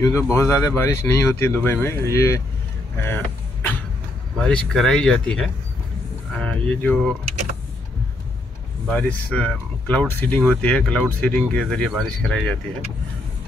यूँ तो बहुत ज़्यादा बारिश नहीं होती दुबई में ये आ, बारिश कराई जाती है। आ, ये जो बारिश क्लाउड सीडिंग होती है क्लाउड सीडिंग के ज़रिए बारिश कराई जाती है।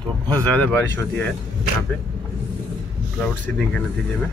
तो बहुत ज़्यादा बारिश होती है यहाँ पे क्लाउड सीडिंग के नतीजे में।